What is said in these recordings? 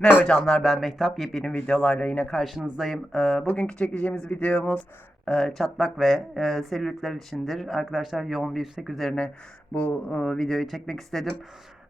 Merhaba canlar ben Mehtap. Yepyeni videolarla yine karşınızdayım. Ee, Bugünkü çekeceğimiz videomuz e, çatlak ve e, içindir. Arkadaşlar yoğun bir istek üzerine bu e, videoyu çekmek istedim.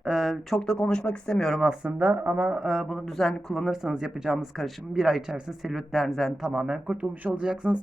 E, Çok da konuşmak istemiyorum aslında ama e, bunu düzenli kullanırsanız yapacağımız karışım bir ay içerisinde selülitlerinizden tamamen kurtulmuş olacaksınız.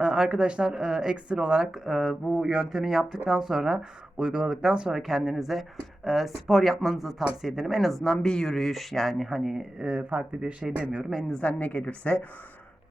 E, Arkadaşlar e, ekstra olarak e, bu yöntemi yaptıktan sonra uyguladıktan sonra kendinize e, spor yapmanızı tavsiye ederim. En azından bir yürüyüş yani hani farklı bir şey demiyorum. Elinizden ne gelirse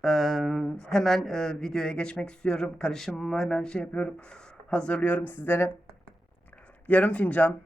e, hemen videoya geçmek istiyorum. Karışımımı hemen şey yapıyorum. Hazırlıyorum sizlere. Yarım fincan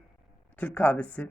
Türk kahvesi.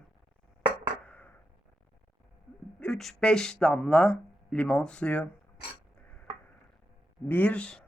3-5 damla limon suyu. 1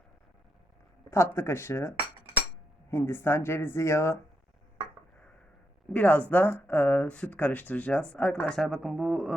tatlı kaşığı Hindistan cevizi yağı. Biraz da e, süt karıştıracağız. Arkadaşlar bakın bu e,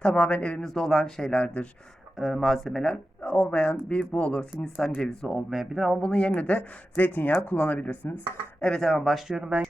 tamamen evimizde olan şeylerdir e, malzemeler. Olmayan bir bu olur. Hindistan cevizi olmayabilir ama bunun yerine de zeytinyağı kullanabilirsiniz. Evet hemen başlıyorum ben.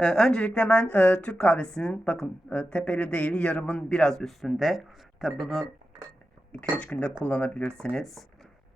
E, öncelikle hemen e, Türk kahvesinin bakın e, tepeli değil yarımın biraz üstünde. Tabi bunu 2-3 günde kullanabilirsiniz.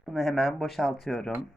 Bunu hemen boşaltıyorum.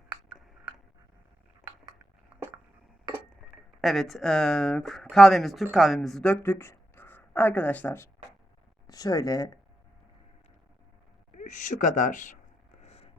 Evet, eee kahvemiz, Türk kahvemizi döktük. Arkadaşlar, şöyle şu kadar.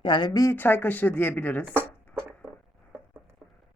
Yani bir çay kaşığı diyebiliriz.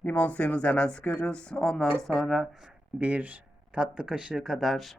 Limon suyumuzu hemen sıkıyoruz. Ondan sonra bir tatlı kaşığı kadar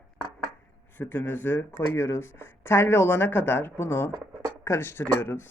sütümüzü koyuyoruz. Telve olana kadar bunu karıştırıyoruz.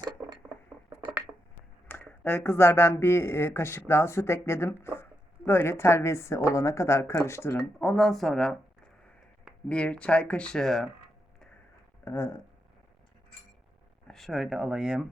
Ee, kızlar ben bir e, kaşık daha süt ekledim. Böyle telvesi olana kadar karıştırın. Ondan sonra bir çay kaşığı e, şöyle alayım.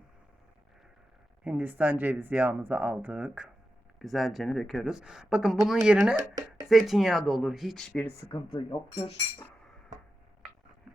Hindistan cevizi yağımızı aldık. Güzelce döküyoruz. Bakın bunun yerine zeytinyağı da olur. Hiçbir sıkıntı yoktur.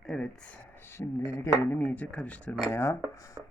Evet. Şimdi gelelim iyice karıştırmaya.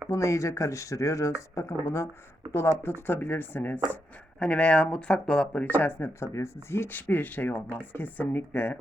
Bunu iyice karıştırıyoruz. Bakın bunu dolapta tutabilirsiniz. Hani veya mutfak dolapları içerisinde tutabilirsiniz. Hiçbir şey olmaz. Kesinlikle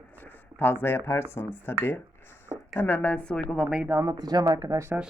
fazla yaparsınız tabii. Hemen ben size uygulamayı da anlatacağım arkadaşlar.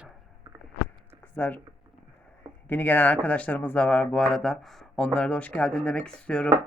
Kızlar yeni gelen arkadaşlarımız da var bu arada. Onlara da hoş geldin demek istiyorum.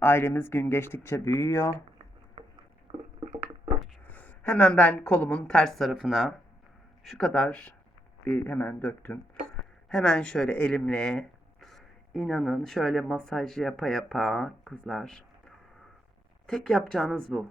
Ailemiz gün geçtikçe büyüyor. Hemen ben kolumun ters tarafına şu kadar bir hemen döktüm. Hemen şöyle elimle inanın şöyle masaj yapa yapa kızlar. Tek yapacağınız bu.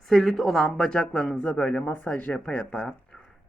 Selülit olan bacaklarınıza böyle masaj yapa yapa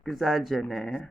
güzelce ne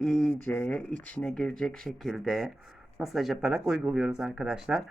iyice içine girecek şekilde masaj yaparak uyguluyoruz arkadaşlar.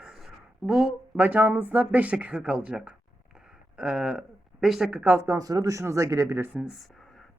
Bu bacağımızda 5 dakika kalacak. Ee, 5 dakika kaldıktan sonra duşunuza girebilirsiniz.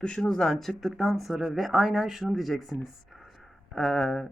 Duşunuzdan çıktıktan sonra ve aynen şunu diyeceksiniz. Ee,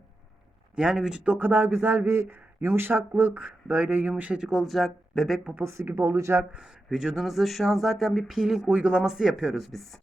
yani vücutta o kadar güzel bir yumuşaklık, böyle yumuşacık olacak, bebek poposu gibi olacak. Vücudunuza şu an zaten bir peeling uygulaması yapıyoruz biz.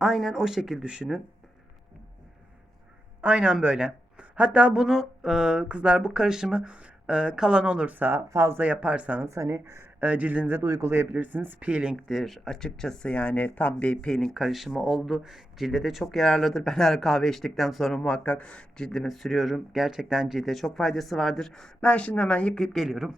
Aynen o şekil düşünün. Aynen böyle. Hatta bunu kızlar bu karışımı kalan olursa fazla yaparsanız hani cildinize de uygulayabilirsiniz. Peeling'dir açıkçası yani tam bir peeling karışımı oldu. Cilde de çok yararlıdır. Ben her kahve içtikten sonra muhakkak cildime sürüyorum. Gerçekten cilde çok faydası vardır. Ben şimdi hemen yıkayıp geliyorum.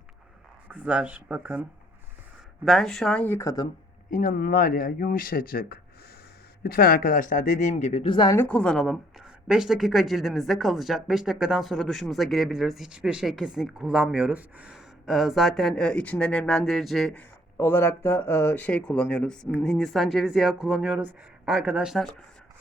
Kızlar bakın. Ben şu an yıkadım. İnanın var ya yumuşacık. Lütfen arkadaşlar dediğim gibi düzenli kullanalım. 5 dakika cildimizde kalacak. 5 dakikadan sonra duşumuza girebiliriz. Hiçbir şey kesinlikle kullanmıyoruz. Ee, Zaten e, içinde nemlendirici olarak da e, şey kullanıyoruz. Hindistan cevizi yağı kullanıyoruz. Arkadaşlar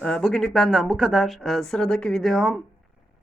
e, bugünlük benden bu kadar. E, Sıradaki videom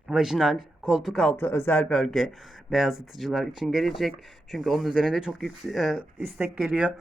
vajinal, koltuk altı özel bölge beyazlatıcılar için gelecek. Çünkü onun üzerine de çok yüksek istek geliyor.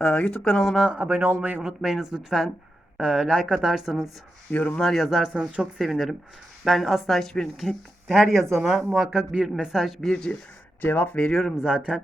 E, YouTube kanalıma abone olmayı unutmayınız lütfen. E, like atarsanız, yorumlar yazarsanız çok sevinirim. Ben asla hiçbir her yazana muhakkak bir mesaj, bir cevap veriyorum zaten.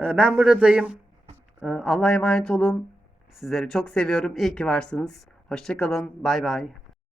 E, ben buradayım. E, Allah'a emanet olun. Sizleri çok seviyorum. İyi ki varsınız. Hoşçakalın. Bay bay.